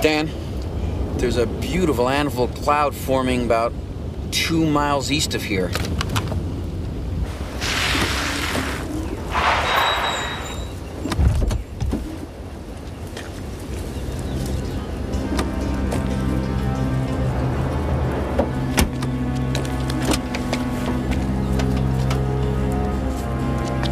Stan, there's a beautiful anvil cloud forming about two miles east of here.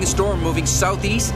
I'm a storm moving southeast.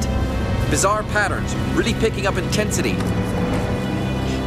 Bizarre patterns, really picking up intensity.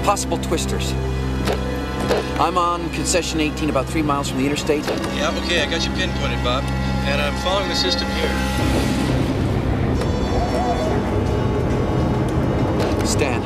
Possible twisters. I'm on concession 18, about three miles from the interstate. Yeah, okay, I got you pinpointed, Bob. And I'm following the system here. Stan,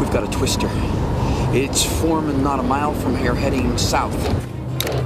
we've got a twister. It's forming not a mile from here, heading south.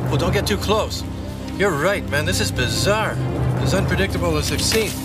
Well, don't get too close. You're right, man. This is bizarre. As unpredictable as I've seen.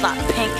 Not pink.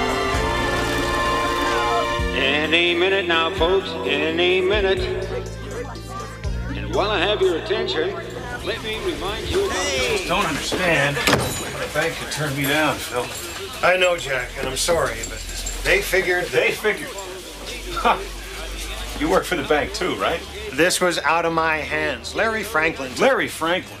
For the bank too, right? This was out of my hands. Larry Franklin. Larry Franklin.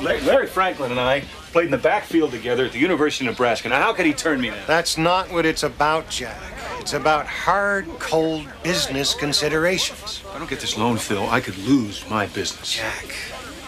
La- Larry Franklin and I played in the backfield together at the University of Nebraska. Now, how could he turn me down? That's not what it's about, Jack. It's about hard, cold business considerations. If I don't get this loan, Phil, I could lose my business. Jack,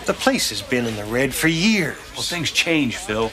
the place has been in the red for years. Well, things change, Phil.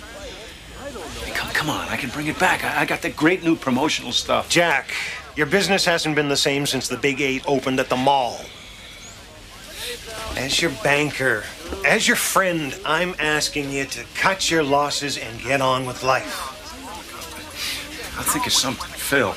Hey, come, come on, I can bring it back. I, I got that great new promotional stuff. Jack, your business hasn't been the same since the Big Eight opened at the mall. As your banker, as your friend, I'm asking you to cut your losses and get on with life. I'll think of something, Phil.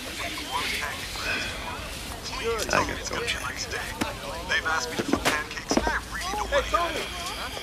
I gotta go, Jack. They've asked me to flip pancakes, and I really don't want to.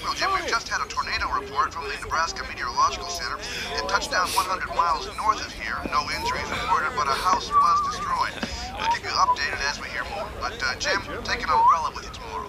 Well, Jim, we've just had a tornado report from the Nebraska Meteorological Center. It touched down 100 miles north of here. No injuries reported, but a house was destroyed. We'll keep you updated as we hear more. But, uh, Jim, take an umbrella with you tomorrow.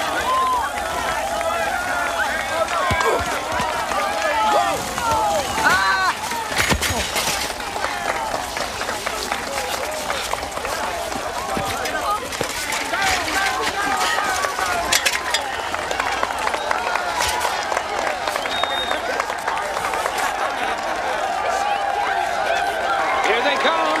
Here they come.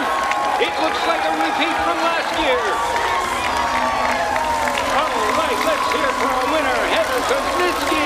It looks like a repeat from last year. All right, let's hear for our winner, Heather Koznitsky.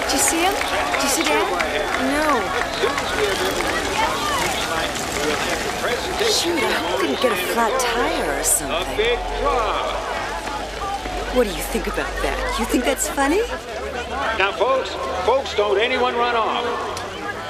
Did you see him? Did you see Dad? No. Shoot, I hope he didn't get a flat tire or A something. Big draw. What do you think about that? You think that's funny? Now, folks, folks, don't anyone run off.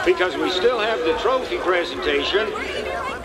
Because we still have the trophy presentation.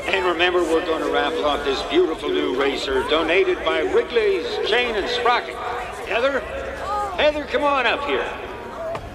And remember, we're going to raffle off this beautiful new racer donated by Wrigley's Chain and Sprocket. Heather? Heather, come on up here.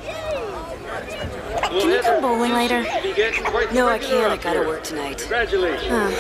Well, Can you Heather, come bowling later? seem to be getting quite the No, I can't. I gotta here. work tonight. Congratulations.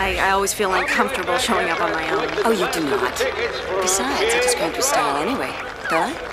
I, I always feel uncomfortable showing up on my own. Oh, you do not. Besides, I just cramped your style anyway. Don't I?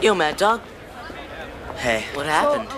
Yo, Mad Dog. Hey, what happened?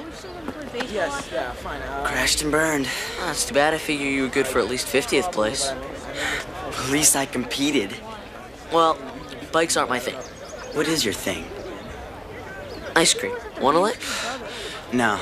Yes, yeah, fine. Uh, Crashed and burned. Oh, that's too bad. I figure you were good for at least 50th place. At least I competed. Well, bikes aren't my thing. What is your thing? Ice cream. Want a lick? No.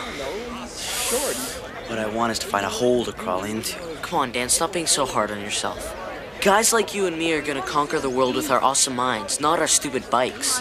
What I want is to find a hole to crawl into. Come on, Dan, stop being so hard on yourself. Guys like you and me are gonna conquer the world with our awesome minds, not our stupid bikes.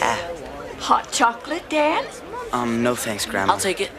Ah, Hot chocolate, Dan? um, no thanks, Grandma. I'll take it.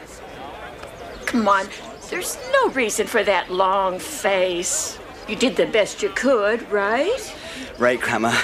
Come on. There's no reason for that long face. You did the best you could, right? Right, Grandma.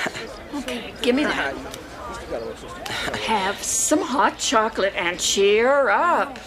Okay, give me that. Have some hot chocolate and cheer up.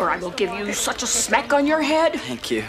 Or I will give you such a smack on your head. Thank you.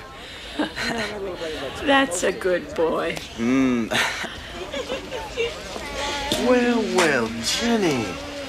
That's a good boy. Mmm. Well, well, Jenny,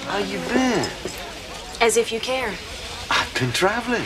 how you been? As if you care. I've been traveling.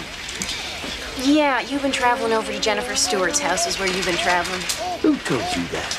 Yeah, you've been traveling over to Jennifer Stewart's house is where you've been traveling. Who told you that?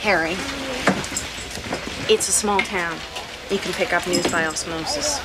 Harry. It's a small town. You can pick up news by osmosis.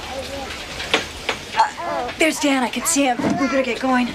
Uh, There's Dan. I can see him. We better get going.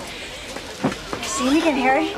See him again, Harry?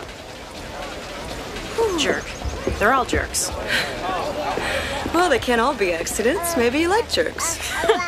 Jerk. They're all jerks. Well, they can't all be accidents. Maybe you like jerks.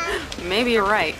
Maybe you're right.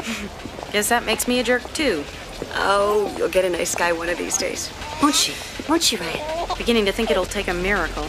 Guess that makes me a jerk too. Oh, you'll get a nice guy one of these days. Won't she? Won't she, Ryan? Beginning to think it'll take a miracle.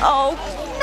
Oh,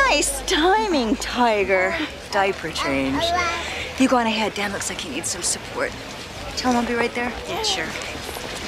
nice timing, Tiger. Diaper change. You go on ahead. Dan looks like he needs some support. Tell him I'll be right there. Yeah, sure.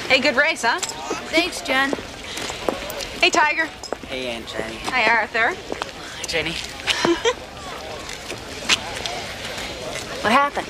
Hey, good race, huh? Thanks, Jen. Hey, Tiger. Hey, Aunt Jenny. Hi, Arthur. Jenny. What happened?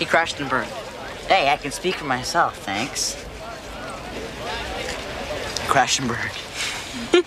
He crashed and burned. Hey, I can speak for myself, thanks. crash and burn.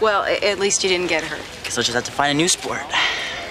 Well, at least you didn't get hurt. Guess I'll just have to find a new sport.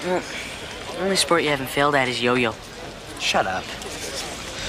Well, the only sport you haven't failed at is yo-yo. Shut up.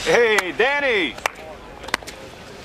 Hey, Danny!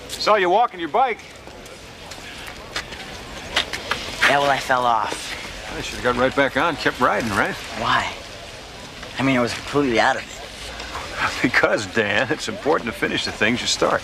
Saw you walking your bike. Yeah, well, I fell off. I should have got right back on, kept riding, right? Why? I mean, I was completely out of it. Because, Dan, it's important to finish the things you start.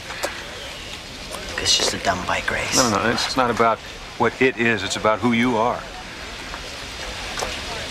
It's just a dumb bike race. No, no, no. It's not about what it is. It's about who you are.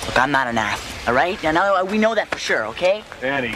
Look, I'm not an athlete, all right? Now, now we know that for sure, okay? Danny,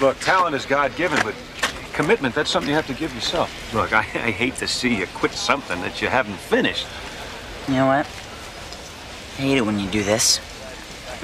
look, talent is God-given, but commitment, that's something you have to give yourself. Look, I, I hate to see you quit something that you haven't finished. You know what? I hate it when you do this.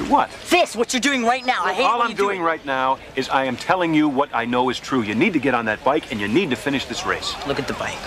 What? This, what you're doing right now. I hate All I'm do doing right now is I am telling you what I know is true. You need to get on that bike and you need to finish this race. Look at the bike.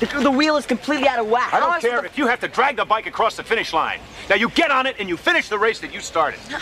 The, the wheel is completely out of whack. I don't care supposed if you have to drag the bike across the finish line. Now you get on it and you finish the race that you started. No.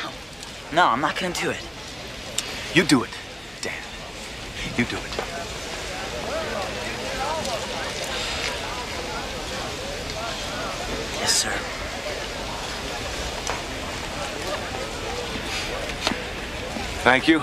No, I'm not gonna do it. You do it, Dan. You do it. Yes, sir. Thank you.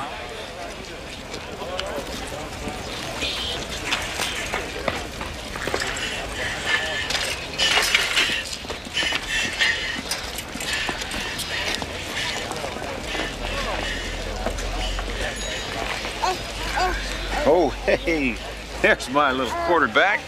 Oh, hey, there's my little quarterback.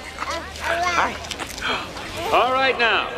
Hi. All right now,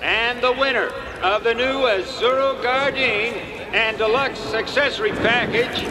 and the winner of the new Azuro Gardine and deluxe accessory package.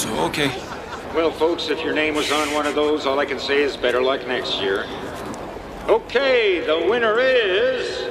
So, okay. Well, folks, if your name was on one of those, all I can say is better luck next year. Okay, the winner is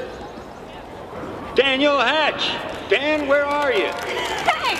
Daniel Hatch. Dan, where are you? Hey!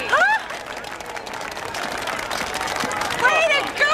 Way to go!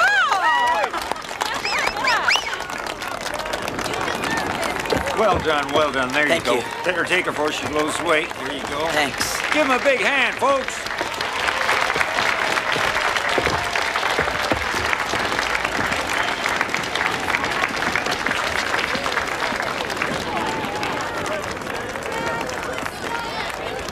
Well done, well done. There Thank you go. you. Let her take her before she loses weight. There you go. Thanks. Give him a big hand, folks.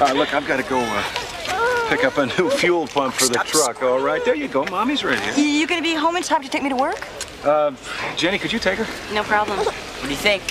Uh, look, I've got to go uh, pick up a new fuel pump for the truck. All right, there you go. Mommy's ready. You, you gonna be home in time to take me to work? Uh, Jenny, could you take her? No problem. What do you think?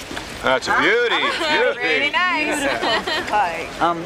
That's a beauty. Beauty. Really nice. Hi. Um,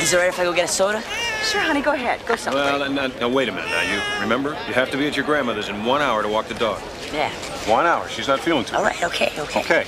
is it all right if I go get a soda? Sure, honey, go ahead. Go somewhere. Well, now, now wait a minute. Now you remember, you have to be at your grandmother's in one hour to walk the dog. Yeah. One hour. She's not feeling too. All right, okay, okay. Okay.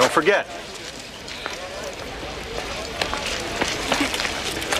Don't forget.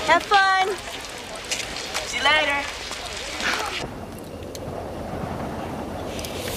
Have fun. See you later.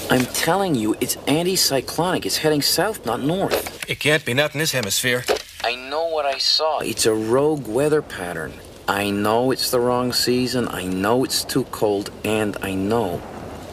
I'm telling you, it's anticyclonic. It's heading south, not north. It can't be not in this hemisphere. I know what I saw. It's a rogue weather pattern. I know it's the wrong season. I know it's too cold, and I know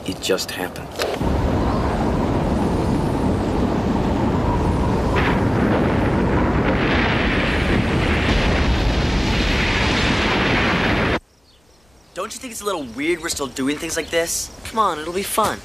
it just happened. Don't you think it's a little weird we're still doing things like this? Come on, it'll be fun.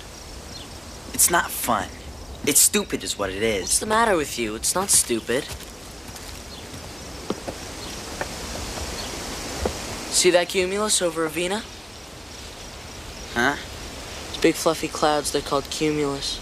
It's not fun. It's stupid, is what it is. What's the matter with you? It's not stupid. See that cumulus over Avena? Huh? It's big fluffy clouds. They're called cumulus.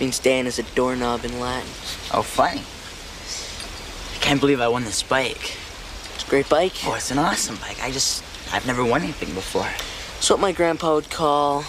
Means Dan is a doorknob in Latin. Oh, funny. I can't believe I won this bike. It's a great bike. Oh, it's an awesome bike. I just, I've never won anything before. It's what my grandpa would call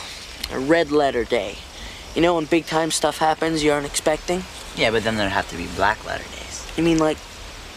a red letter day. You know when big time stuff happens you aren't expecting? Yeah, but then there'd have to be black letter days. You mean like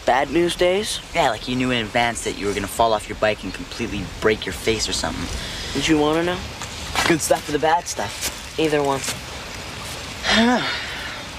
bad news days? Yeah, like you knew in advance that you were gonna fall off your bike and completely break your face or something. Did you want to know? Good stuff or the bad stuff? Either one. I don't know.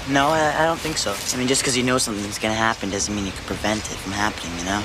No, I, I don't think so. I mean, just because you know something's gonna happen doesn't mean you can prevent it from happening, you know?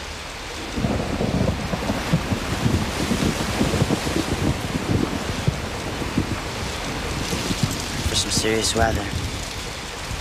Serious weather.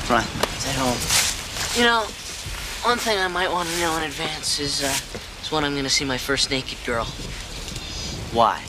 On, let's home. You know, one thing I might want to know in advance is, uh, is when I'm gonna see my first naked girl. Why?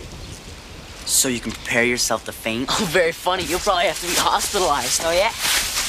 So you can prepare yourself to faint? Oh, very funny. You'll probably have to be hospitalized. Oh, yeah?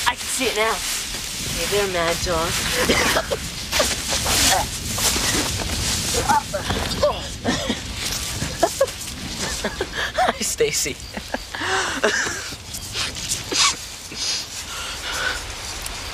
I can see it now. Hey there, Mad Dog. Hi, Stacy.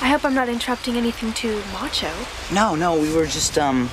I hope I'm not interrupting anything too macho. No, no, we were just, um,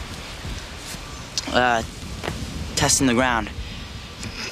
uh, testing the ground.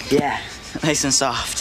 Yeah, nice and soft.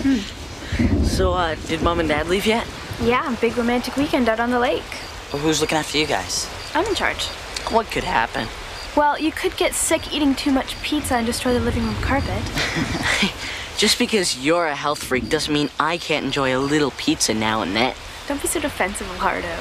Hmm. So, uh, did Mom and Dad leave yet? Yeah, big romantic weekend out on the lake. Well, who's looking after you guys? I'm in charge. What could happen? Well, you could get sick eating too much pizza and destroy the living room carpet. Just because you're a health freak doesn't mean I can't enjoy a little pizza now and then. Don't be so defensive, Lardo.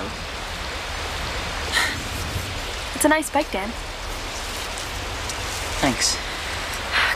It's a nice bike, Dan. Thanks.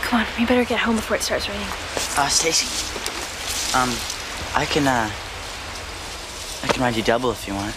Come on, we better get home before it starts raining. Uh, Stacy. Um, I can, uh, I can ride you double if you want.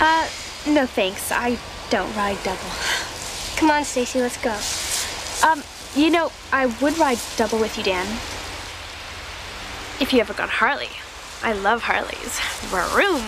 Uh, no thanks. I don't ride double. Come on, Stacy, let's go. Um, you know, I would ride double with you, Dan. If you ever got a Harley. I love Harleys. Vroom.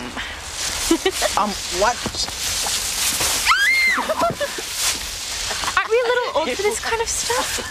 um, what? Aren't we a little old for this kind of stuff?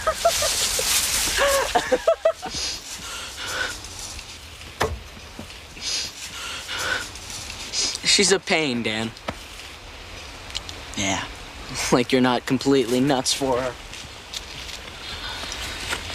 She's a pain, Dan. Yeah. Like you're not completely nuts for her.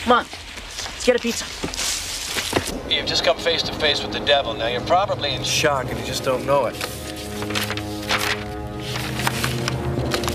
Come on, let's get a pizza. You've just come face to face with the devil. Now you're probably in shock and you just don't know it.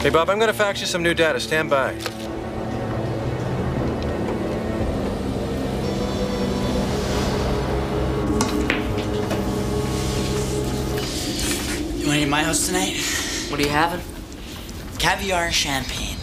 Hey, Bob, I'm gonna fax you some new data. Stand by. You want to eat my house tonight? What are you having? Caviar and champagne.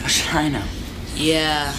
How should I know? Yeah,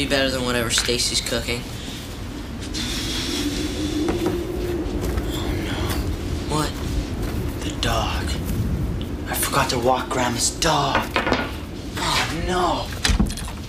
be better than whatever Stacy's cooking. Oh no. What? The dog. I forgot to walk Grandma's dog. Oh no.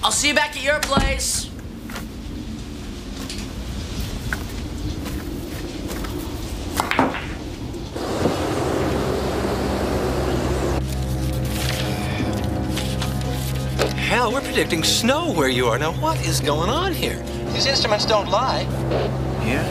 I'll see you back at your place. Predicting snow where you are. Now, what is going on here? These instruments don't lie. Yeah?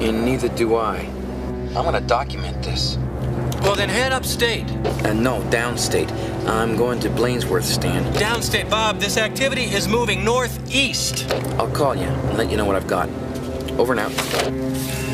And neither do I. I'm gonna document this. Well, then head upstate. Uh, no, downstate. I'm going to Blainsworth, Stan. Downstate, Bob. This activity is moving northeast. I'll call you and let you know what I've got. Over and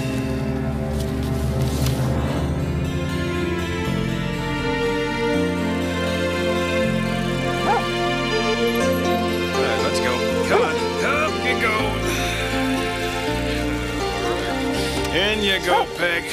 you go, Peg.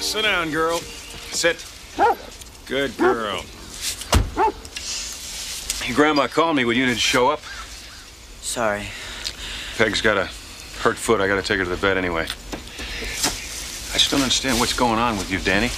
Sit down, girl. Sit. Good girl. Your grandma called me when you didn't show up. Sorry. Peg's got a hurt foot. I gotta take her to the vet anyway. I just don't understand what's going on with you, Danny.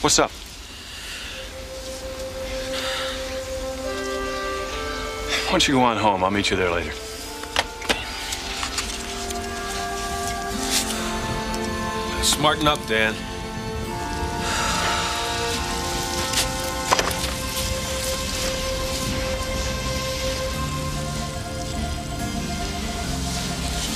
What's up? Why don't you go on home? I'll meet you there later. Smarten up, Dan.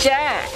Jack.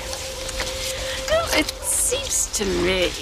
Well, it seems to me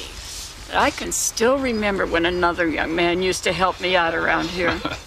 that I can still remember when another young man used to help me out around here.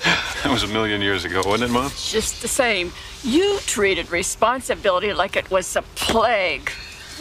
That was a million years ago, wasn't it, Mom? Just the same, you treated responsibility like it was a plague.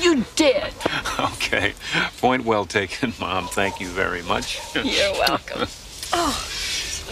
You did. Okay. Point well taken, Mom. Thank you very much. You're welcome. Oh,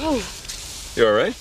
oh, You all right?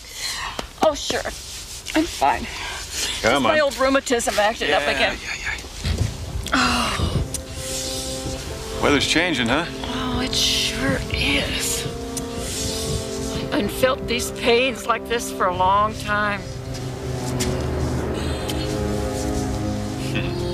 oh, sure. I'm fine. Come My on. old rheumatism acted up again. Yeah, yeah. Oh, Weather's changing, huh? oh, it sure is. And felt these pains like this for a long time.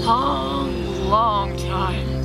Long, long time.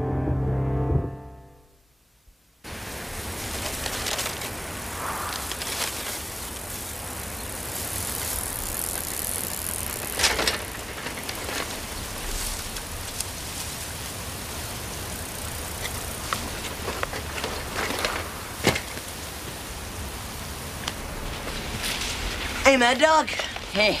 Hey, Mad Dog. Hey,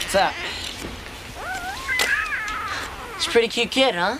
what's up? He's a pretty cute kid, huh?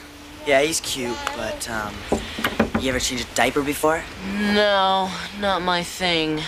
Yeah, he's cute, but, um, you ever changed a diaper before? No, not my thing.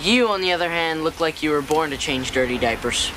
You, on the other hand, look like you were born to change dirty diapers.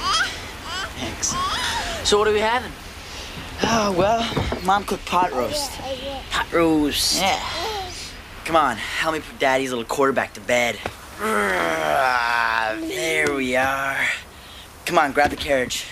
Thanks. So what are we having? Oh, well, Mom cooked pot roast. Pot roast. Yeah. Come on, help me put Daddy's little quarterback to bed. Ah, there we are. Come on, grab the carriage.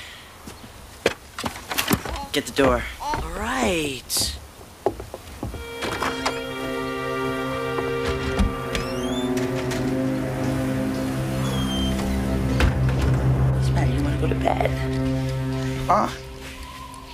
Get the door. All right. Matter? You want to go to bed? Huh?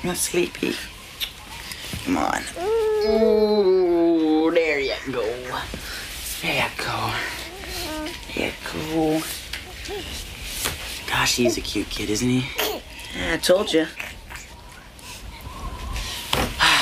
You're not sleepy? Come on. Ooh, there you go. There you go. There you go. Gosh, he's a cute kid, isn't he? Yeah, I told you.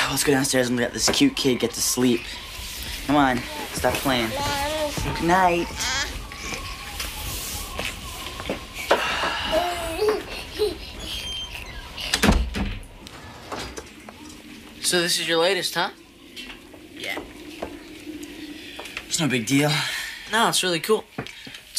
Let's go downstairs and let this cute kid get to sleep. Come on, stop playing. Good night. So this is your latest, huh? Yeah. It's no big deal. No, it's really cool.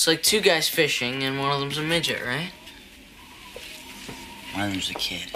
It's like two guys fishing and one of them's a midget, right? One of them's a kid.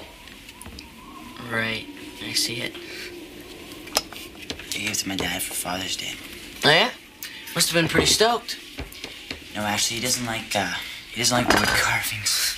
Right. I see it. I gave it to my dad for Father's Day. Oh yeah? Must have been pretty stoked. No, actually, he doesn't like, uh, he doesn't like wood carvings.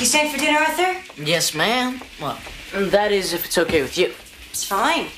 You staying for dinner, Arthur? Yes, ma'am. Well, that is if it's okay with you. It's fine.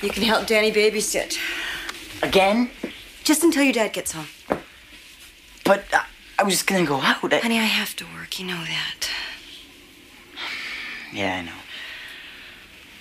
You can help Danny babysit. Again? Just until your dad gets home. But uh, I was just gonna go out. I... Honey, I have to work. You know that. Yeah, I know.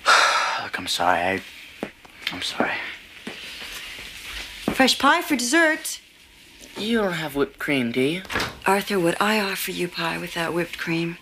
Look, I'm sorry. I, I'm sorry. Fresh pie for dessert. You don't have whipped cream, do you? Arthur, would I offer you pie without whipped cream?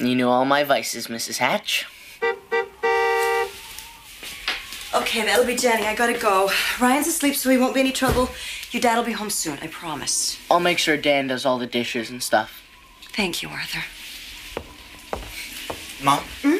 You know all my vices, Mrs. Hatch. Okay, that'll be Jenny. I gotta go. Ryan's asleep, so he won't be any trouble. Your dad'll be home soon, I promise. I'll make sure Dan does all the dishes and stuff. Thank you, Arthur. Mom? Hmm?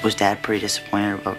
Was Dad pretty disappointed about,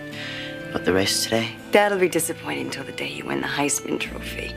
about the race today? Dad'll be disappointed until the day you win the Heisman Trophy.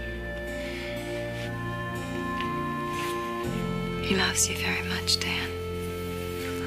He loves you very much, Dan.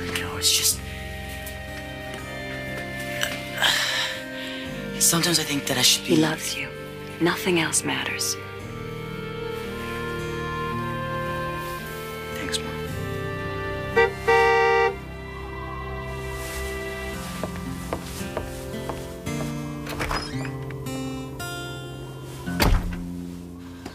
I know, it's just. Sometimes I think that I should be. He loves you. Nothing else matters. Thanks, Mom.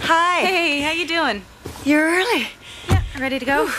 Hi. Hey, how you doing? You're early. Yeah, ready to go?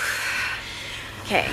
Okay.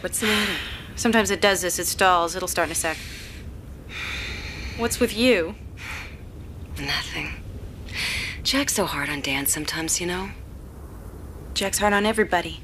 What's the matter? Sometimes it does this. It stalls. It'll start in a sec. What's with you? Nothing. Jack's so hard on Dan sometimes, you know? Jack's hard on everybody,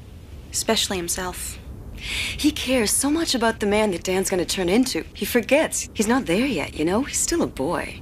especially himself. He cares so much about the man that Dan's gonna turn into. He forgets. He's not there yet, you know? He's still a boy.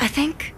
I think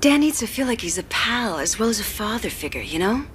Dan needs to feel like he's a pal as well as a father figure, you know?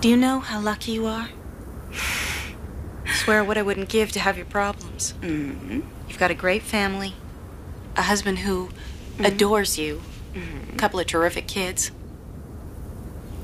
Do you know how lucky you are? Swear what I wouldn't give to have your problems. Mm-hmm. You've got a great family, a husband who adores you, a couple of terrific kids.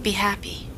Be happy.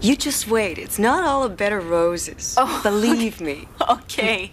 You just wait. It's not all a bed of roses. Oh, Believe me. Okay.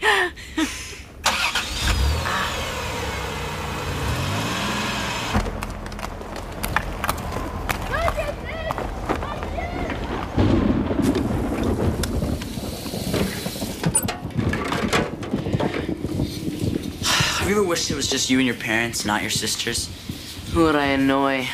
Have you ever wished it was just you and your parents, not your sisters? Who would I annoy?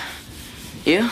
You?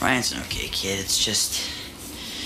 Ryan's an okay kid. It's just.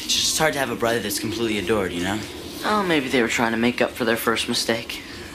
It's just hard to have a brother that's completely adored, you know? Oh, maybe they were trying to make up for their first mistake.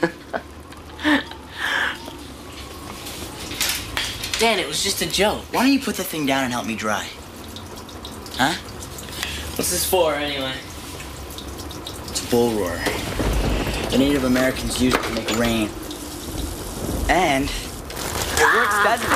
Dan, it was just a joke. Why don't you put the thing down and help me dry? Huh? What's this for, anyway? It's a bull roar. The Native Americans used it to make rain. And it works, it?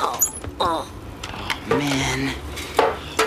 Oh, oh. oh, man.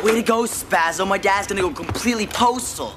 Way to go, Spazzo. My dad's gonna go completely postal.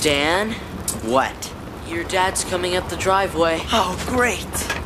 Dan? What? Your dad's coming up the driveway. Oh, great.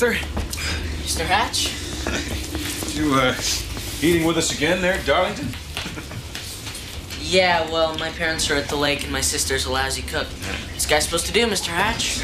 Arthur. Mr. Hatch? You, uh, eating with us again there, Darlington? Yeah, well, my parents are at the lake and my sister's a lousy cook. What's this guy supposed to do, Mr. Hatch?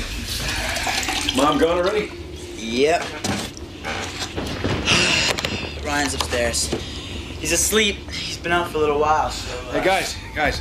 Mom gone already? Yep. Ryan's upstairs. He's asleep. He's been out for a little while, so. Uh... Hey, guys, guys,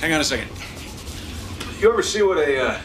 hang on a second. You ever see what a uh,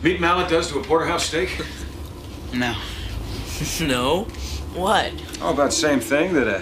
meat mallet does to a porterhouse steak? No. no? What? Oh, about the same thing that a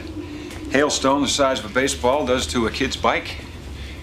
hailstone the size of a baseball does to a kid's bike.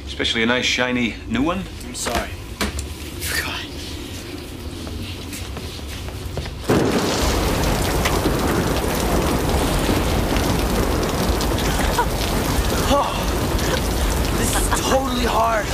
Especially a nice, shiny new one. I'm sorry. Forgot. Oh, this is totally hard.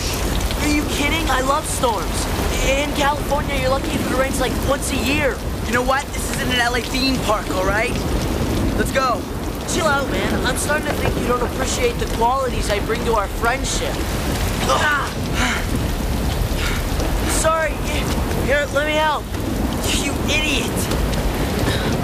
Are you kidding? I love storms. In California, you're lucky if it rains like once a year. You know what? This isn't an LA theme park, all right? Let's go. Chill out, man. I'm starting to think you don't appreciate the qualities I bring to our friendship. Ah. Sorry. Here, let me help. You idiot.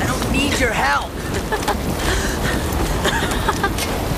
I don't need your help.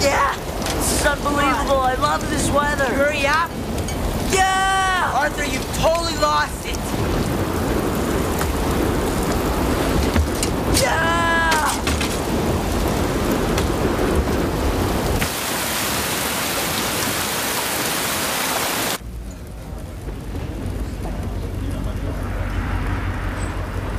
yeah. This is unbelievable. I love this weather. Hurry up. Yeah! Arthur, you've totally lost it.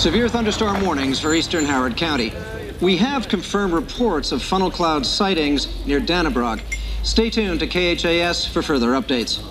Severe thunderstorm warnings for eastern Howard County. We have confirmed reports of funnel cloud sightings near Dannebrog. Stay tuned to KHAS for further updates.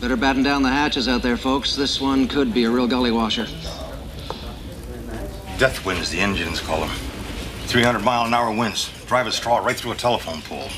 Better batten down the hatches out there, folks. This one could be a real gully washer. Death winds, the engines call them. 300 mile an hour winds. Drive a straw right through a telephone pole.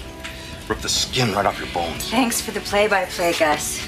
Rip the skin right off your bones. Thanks for the play-by-play, Gus.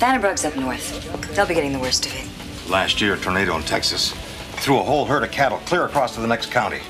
Dannebrog's up north. They'll be getting the worst of it. Last year, a tornado in Texas threw a whole herd of cattle clear across to the next county.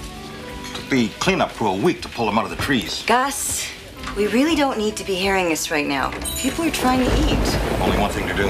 Took the cleanup crew a week to pull them out of the trees. Gus, we really don't need to be hearing this right now. People are trying to eat. Only one thing to do.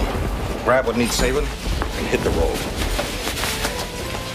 Grab what needs saving and hit the road.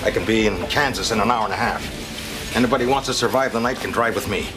I can be in Kansas in an hour and a half. Anybody wants to survive the night can drive with me.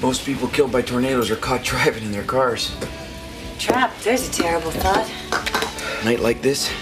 Most people killed by tornadoes are caught driving in their cars. Trapped, there's a terrible thought. A night like this,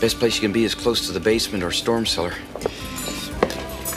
best place you can be is close to the basement or storm cellar.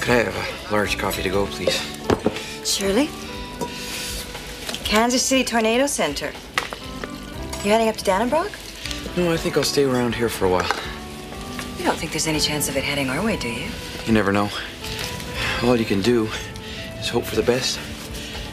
Could I have a large coffee to go, please? Surely. Kansas City Tornado Center. You heading up to Dannebrog? No, I think I'll stay around here for a while. You don't think there's any chance of it heading our way, do you? You never know. All you can do is hope for the best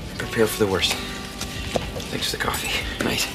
and prepare for the worst. Thanks for the coffee. Night.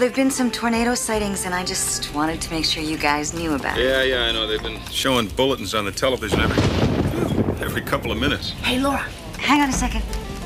There've been some tornado sightings, and I just wanted to make sure you guys knew about it. Yeah, yeah, I know. They've been showing bulletins on the television every every couple of minutes. Hey, Laura. Hang on a second.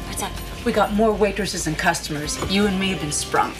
What's up? We got more waitresses and customers. You and me have been sprung.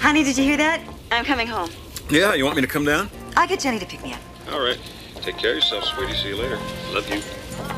Honey, did you hear that? I'm coming home. Yeah, you want me to come down? I'll get Jenny to pick me up. All right. Take care of yourself, sweetie. See you later. Love you.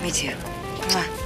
Me too. Mwah.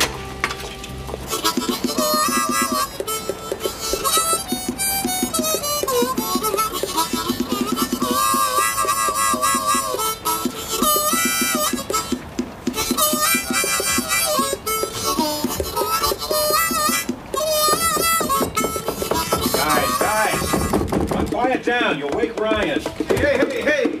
Now down. You'll wake Ryan. Hey, hey, hey,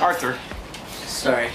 Arthur. Sorry.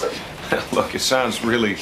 Look, it sounds really, it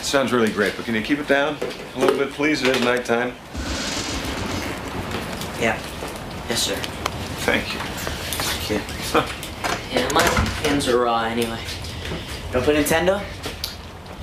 sounds really great, but can you keep it down a little bit, please? It is nighttime. Yeah. Yes, sir. Thank you. Thank you. yeah, my hands are raw anyway. You want to play Nintendo?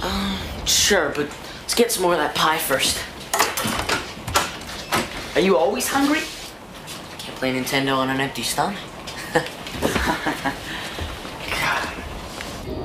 Um, sure, but let's get some more of that pie first. Are you always hungry? Can't play Nintendo on an empty stomach.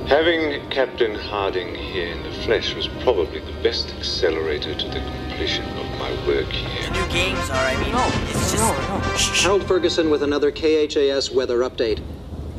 Having Captain Harding here in the flesh was probably the best accelerator to the completion of my work here. New games are, I mean, no, it's just. Harold Ferguson with another KHAS weather update.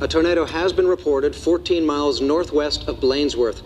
A tornado has been reported 14 miles northwest of Blainsworth,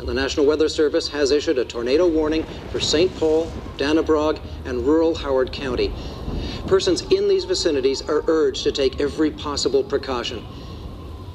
and the National Weather Service has issued a tornado warning for St. Paul, Dannebrog, and rural Howard County. Persons in these vicinities are urged to take every possible precaution.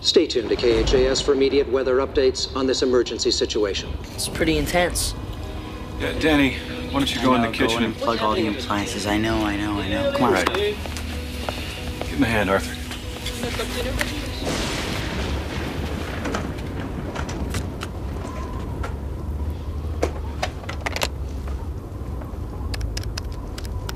Stay tuned to KHAS for immediate weather updates on this emergency situation. It's pretty intense. Yeah, Danny, why don't you go in the kitchen and plug all the appliances? I know, I know, I know. Come on. Right. Give him a hand, Arthur.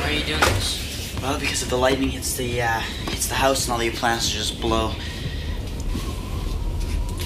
Why are you doing this? Well, because if the lightning hits the uh, hits the house and all the appliances just blow.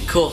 Cool.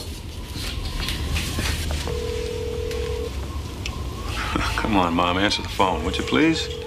Come on, Mom, answer the phone, would you please?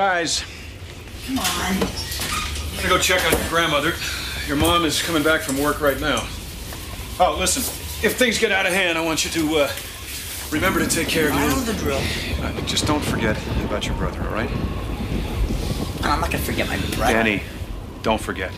Guys, Come on. I'm gonna go check on your grandmother. Your mom is coming back from work right now. Oh, listen, if things get out of hand, I want you to uh, remember to take care of I know the drill. Uh, Just don't forget about your brother, all right? I'm not gonna forget my brother. Danny, don't forget.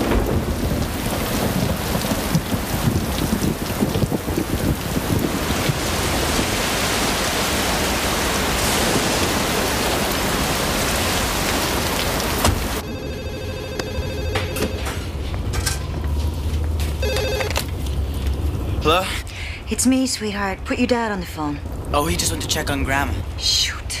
It's me, sweetheart. Put your dad on the phone. Oh, he just went to check on Grandma. Shoot.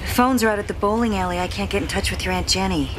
The phones are out at the bowling alley. I can't get in touch with your Aunt Jenny.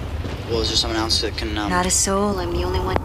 Well, is there someone else that can? Um... Not a soul. I'm the only one.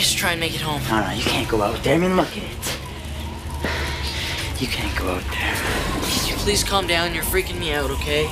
Still dead? Yeah. Maybe I should try and make it home. No, no, you can't go out there. I mean, look at it. You can't go out there. Can you please calm down? You're freaking me out, okay?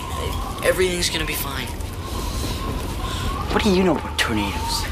Everything's gonna be fine. What do you know about tornadoes?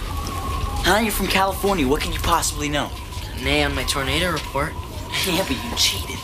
Huh? You're from California. What can you possibly know? An A on my tornado report. yeah, but you cheated.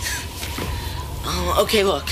Oh, okay, look.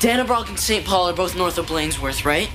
Dannebrog and St. Paul are both north of Blainsworth, right?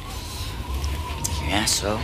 Yeah, so?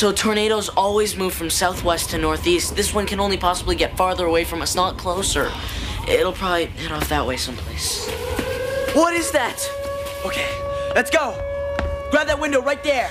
So tornadoes always move from southwest to northeast. This one can only possibly get farther away from us, not closer. It'll probably head off that way someplace. What is that? Okay, let's go. Grab that window right there.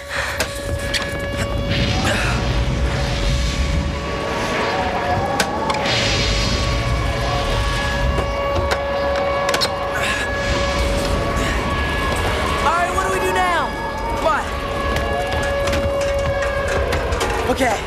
Okay.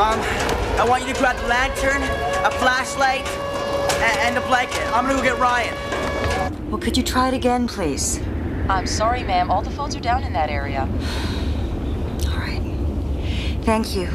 Um, I want you to grab the lantern, a flashlight, a- and a blanket. I'm gonna go get Ryan. Well, could you try it again, please? I'm sorry, ma'am. All the phones are down in that area. All right. Thank you.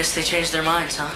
Guess they changed their minds, huh?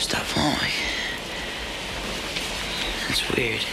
Stop flowing. That's weird.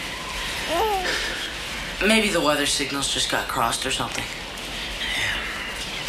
Maybe the weather signals just got crossed or something.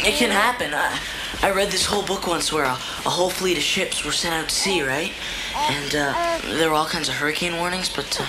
It can happen. I, I read this whole book once where a, a whole fleet of ships were sent out to sea, right? And uh, there were all kinds of hurricane warnings, but uh,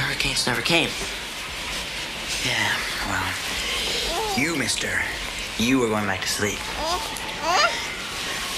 hurricanes never came. Yeah, well, you, mister, you are going back to sleep.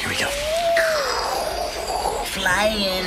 Here we go. Flying.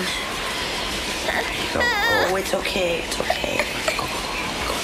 There you go. Oh, it's okay. It's okay. Go, go, go, go.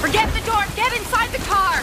Forget the door. Get inside the car.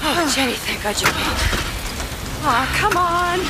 Oh, Jenny, thank God you came. Oh, come on.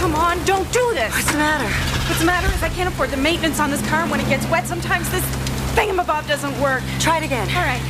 Come on, don't do this. What's the matter? What's the matter is I can't afford the maintenance on this car. and When it gets wet, sometimes this thingamabob doesn't work. Try it again. All right.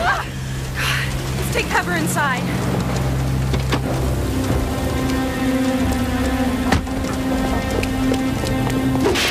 Ah! God. Let's take cover inside.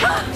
I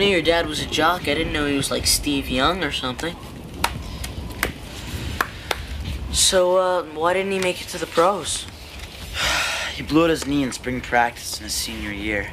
knew your dad was a jock. I didn't know he was like Steve Young or something. So, uh, why didn't he make it to the pros? He blew out his knee in spring practice in his senior year.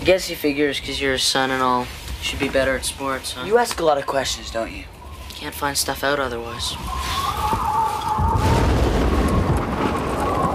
I guess he figures because you're his son and all, you should be better at sports, huh? You ask a lot of questions, don't you? Can't find stuff out otherwise.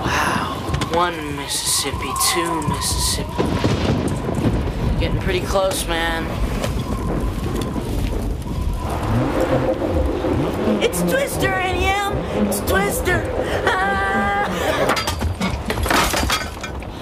Wow. One Mississippi, two Mississippi. Pretty close, man. It's Twister, Annie It's Twister. Ah!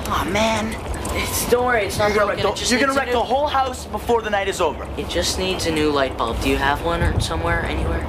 Oh man. It's, don't worry, it's not You're gonna wreck, the, you're gonna wreck new- the whole house before the night is over. It just needs a new light bulb. Do you have one or somewhere, anywhere?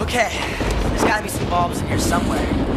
Okay, there's gotta be some bulbs in here somewhere.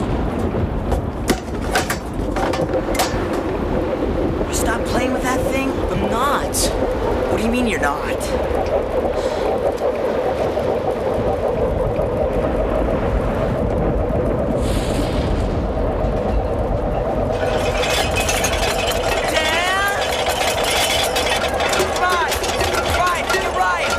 Stop playing with that thing. I'm not. What do you mean you're not?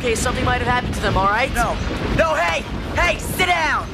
okay, something might have happened to them, all right? No. No, hey! Hey, sit down!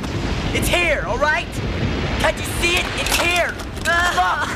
It's here, all right? Can't you see it? It's here! Ah!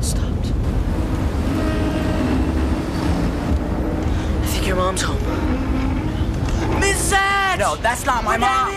Stopped. I think your mom's home. Miss Edge! No, that's not my We're mom.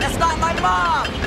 That's not my mom.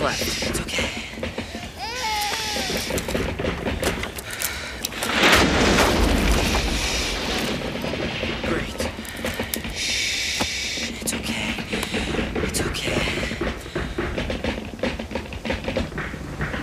Ones left? It's okay. Great. It's okay. It's okay.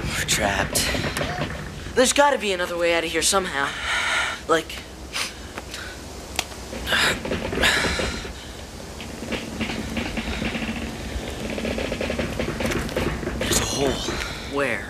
We're trapped. There's gotta be another way out of here somehow. Like. There's a hole. Where?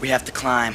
We have to climb.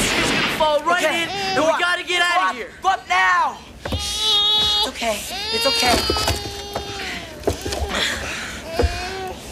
She's gonna fall right Okay, in, and we up. gotta get Go out up. of here. Up now! It's okay. It's okay.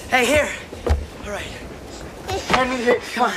Hey, here. All right. Hand me here. Come on.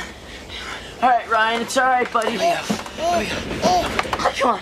All right, Ryan. It's all right, buddy. Let me go. Let me go. Come on.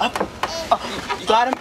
Up. Up. You got him?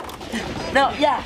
No. Yeah.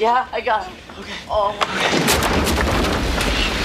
Yeah, I got him. Okay. Oh.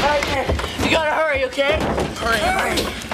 All right, man. You gotta hurry, okay? Hurry. Hurry.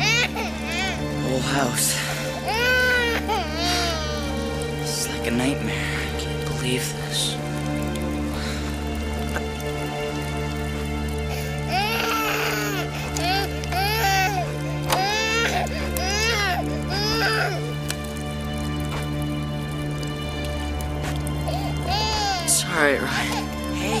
It's all right, Ryan. Hey.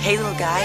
Hey, little guy.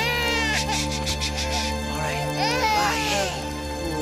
All right. Bye. Hey.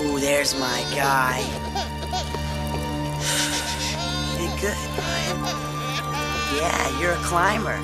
Ooh, there's my guy. You did good, Ryan. Yeah, you're a climber.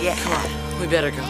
Yeah. Come on. We better go.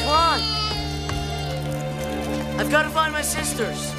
Come on. I've got to find my sisters.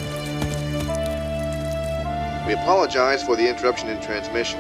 We apologize for the interruption in transmission.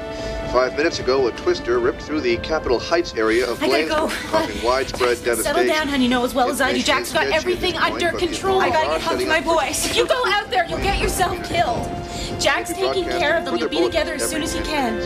Five minutes ago, a twister ripped through the Capitol Heights area of go. Causing widespread devastation. Settle down, honey. You know as well as I do. Jack's got is sketchy at everything under control. I gotta get home to my boys. You go out there, you'll get yourself killed. Jack's taking care of them. You'll be together as soon as he can.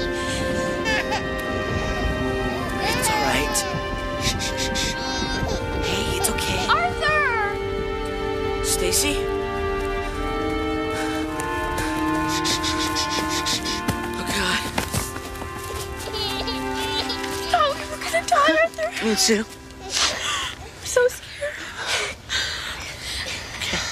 In, Sue. I'm so scared.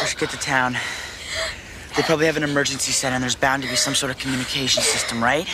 We should get to town. They probably have an emergency center, and there's bound to be some sort of communication system, right?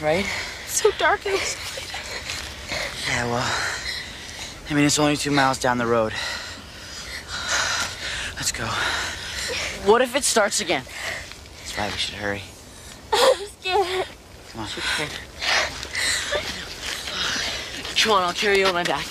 Right? so dark outside. Yeah, well, I mean, it's only two miles down the road. Let's go. What if it starts again? That's why we should hurry. I'm scared. Come on. Come on, I'll carry you on my back.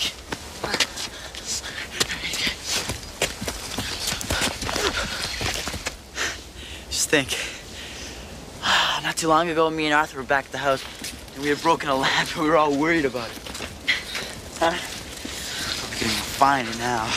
Just think. Not too long ago, me and Arthur were back at the house, and we had broken a lamp, and we were all worried about it. Huh? We're getting fine now.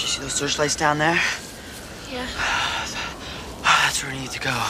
You see those searchlights down there? Yeah. That's where we need to go.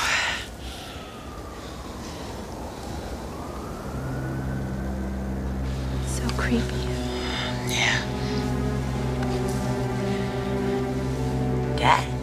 Creepy. Yeah. Dad. Dad!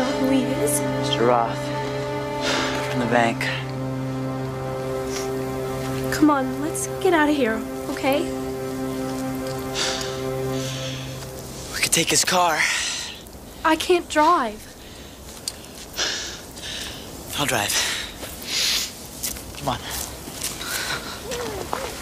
Know who he is? Mr. Roth. From the bank. Come on, let's get out of here, okay? We could take his car. I can't drive. I'll drive. Come on.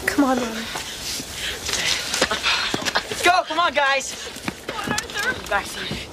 Come on, Ronnie. Let's go. Come on, guys. Backseat.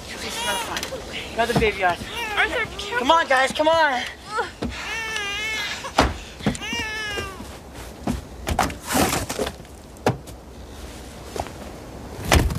Another baby Arthur. Arthur, Come on, guys. Come on.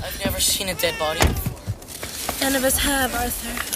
I've never seen a dead body before. None of us have, Arthur.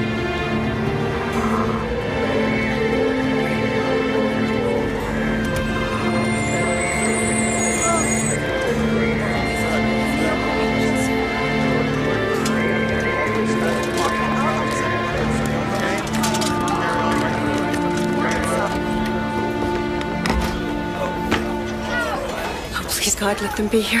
God, let them be here.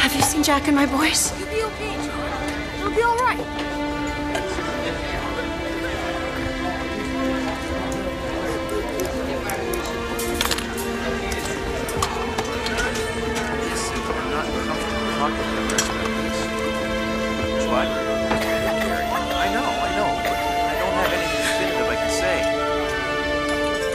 Have you seen Jack and my boys?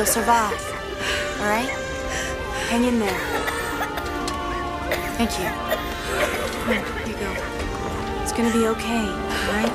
They'll survive. All right? Hang in there. Thank you. On, here you go. It's gonna be okay, all right?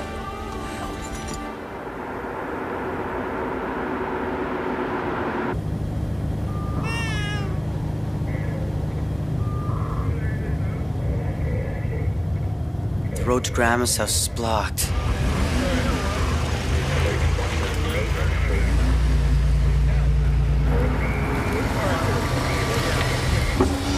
The road to Grandma's house is blocked.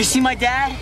You seen my dad?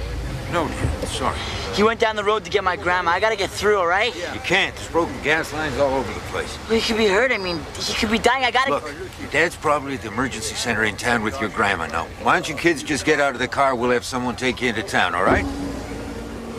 No, Dad. Sorry. He went down the road to get my grandma. I gotta get through, all right? Yeah. You can't. There's broken gas lines all over the place. Well, he could be hurt. I mean, he could be dying. I gotta. Look, your dad's probably at the emergency center in town with your grandma now. Why don't you kids just get out of the car? We'll have someone take you into town, all right?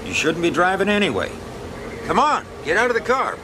You shouldn't be driving anyway. Come on, get out of the car.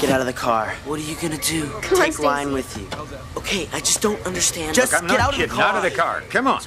Get out of the car. What are you gonna do? Come Take Stacy. Ryan with you. Okay, I just don't understand. Look, Just I'm get not out of the kidding. car. Out of the car. Come on.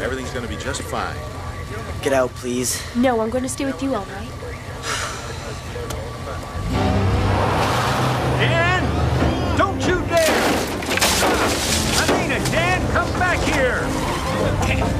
Everything's gonna be just fine. Get out, please. No, I'm going to stay with you all night. Dan! Don't you dare! I mean it, Dan! Come back here!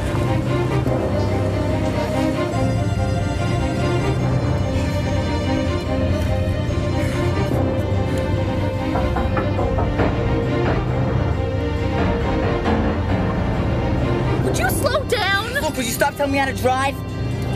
Look, will you stop telling me how to drive?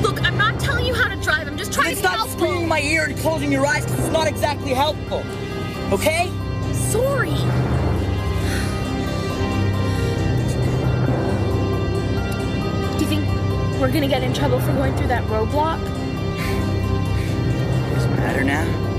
Look, I'm not telling you how to drive. I'm just trying Then to stop helpful. screaming in my ear and closing your eyes because it's not exactly helpful. Okay? Sorry. Do you think we're gonna get in trouble for going through that roadblock? Doesn't matter now.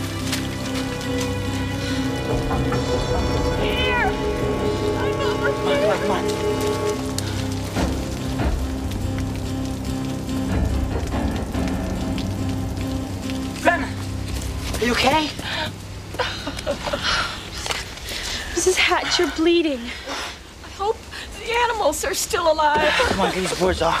Still alive. Come on, get these boards off.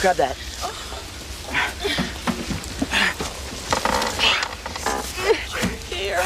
Grab that. Here.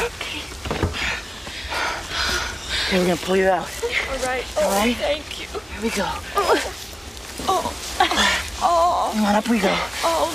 Okay, we're gonna pull you out. All right. Oh, All right. thank you. Here we go. Oh. Oh. Come on, up we go. Oh,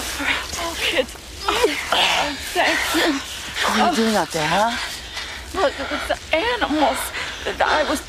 oh, kids. Oh, thank you. What are you doing out there, huh? Look, it was the animals. That I was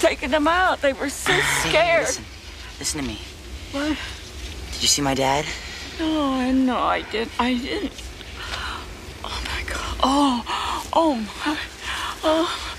taking them out. They were so Hey, scared. Listen, listen to me. What? Did you see my dad? No, I know I did. I didn't. Oh my God. Oh, oh my. Oh.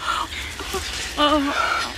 Oh.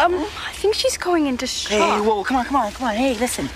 Um, I think she's going into shock. Hey, whoa, come on, come on, come on. Hey, listen.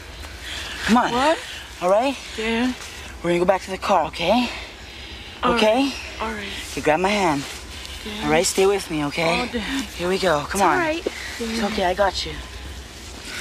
Come on. What? All right? Yeah. We're gonna go back to the car, okay? All okay? right. All right. Okay, grab my hand. All right, stay with me, okay? Oh. Here we go. Come It's on. all right. It's okay, I got you.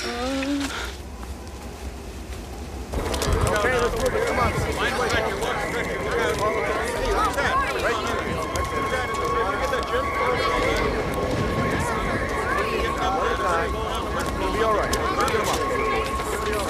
Uh, Okay, let's move it. Come on. We'll be all right. Get him up.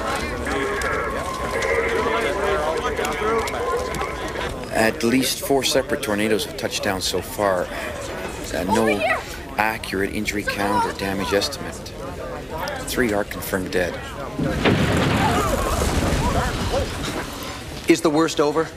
At least four separate tornadoes have touched down so far. Uh, no accurate injury count or damage estimate. Three are confirmed dead. Is the worst over?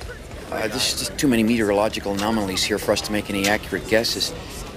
Uh, there's just too many meteorological anomalies here for us to make any accurate guesses.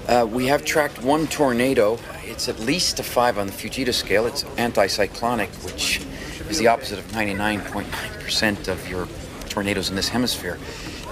Uh, we have tracked one tornado. It's at least a five on the Fujita scale. It's anticyclonic, which is the opposite of 99.9% of your tornadoes in this hemisphere.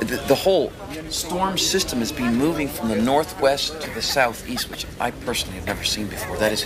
The, the whole storm system has been moving from the northwest to the southeast, which I personally have never seen before. That is,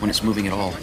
when it's moving at all.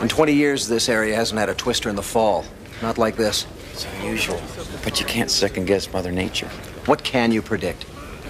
In 20 years, this area hasn't had a twister in the fall. Not like this. It's unusual, but you can't second guess Mother Nature. What can you predict?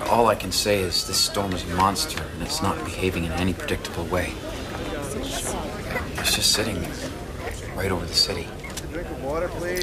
All I can say is this storm is a monster, and it's not behaving in any predictable way. It's just sitting there, right over the city.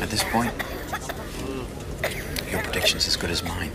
At this point, your prediction's as good as mine.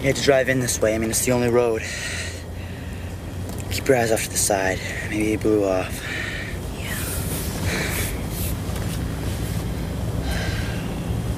You had to drive in this way. I mean, it's the only road. Keep your eyes off to the side. Maybe he blew off.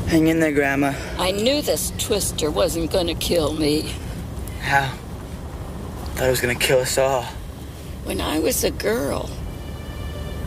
Hang in there, Grandma. I knew this twister wasn't going to kill me. How? Thought it was gonna kill us all. When I was a girl,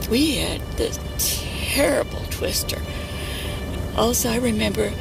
we had this terrible twister. All I remember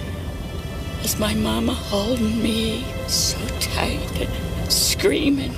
is my mama holding me so tight and screaming.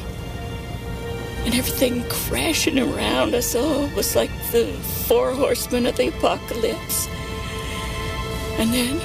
And everything crashing around us. It was like the four horsemen of the apocalypse. And then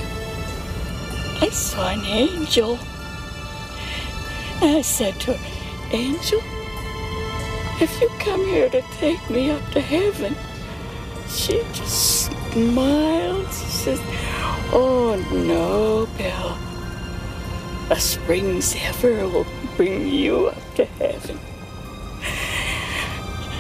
I saw an angel. And I said to her, Angel, if you come here to take me up to heaven, she just smiles. She says, Oh no, Bill. A spring zephyr will bring you up to heaven.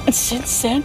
And since then,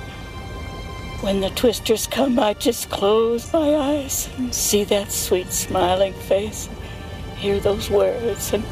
when the twisters come, I just close my eyes and see that sweet smiling face, and hear those words, and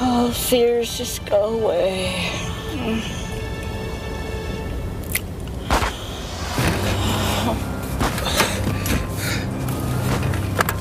all fears just go away.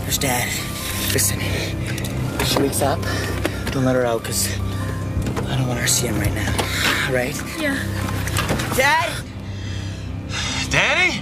There's Dad. Listen, if she wakes up, don't let her out, because I don't want her to see him right now. All right? Yeah. Dad! Danny?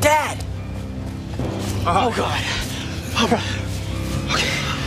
Dad! Oh, oh God. Oh, bro.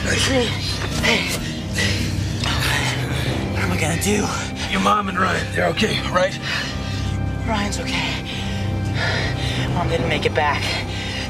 Hey. What am I gonna do? Your mom and Ryan, they're okay, right? Ryan's okay. Mom didn't make it back.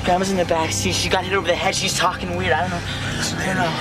Grandma's in the back seat. She got hit over the head. She's talking weird. I don't know. Listen, I don't know.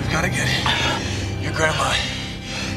We've gotta get your grandma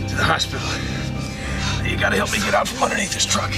to the hospital. You gotta help me get out from underneath this truck.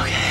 Okay.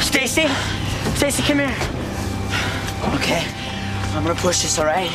Stacy, Stacy, come here. Okay. I'm gonna push this, all right?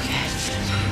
Okay.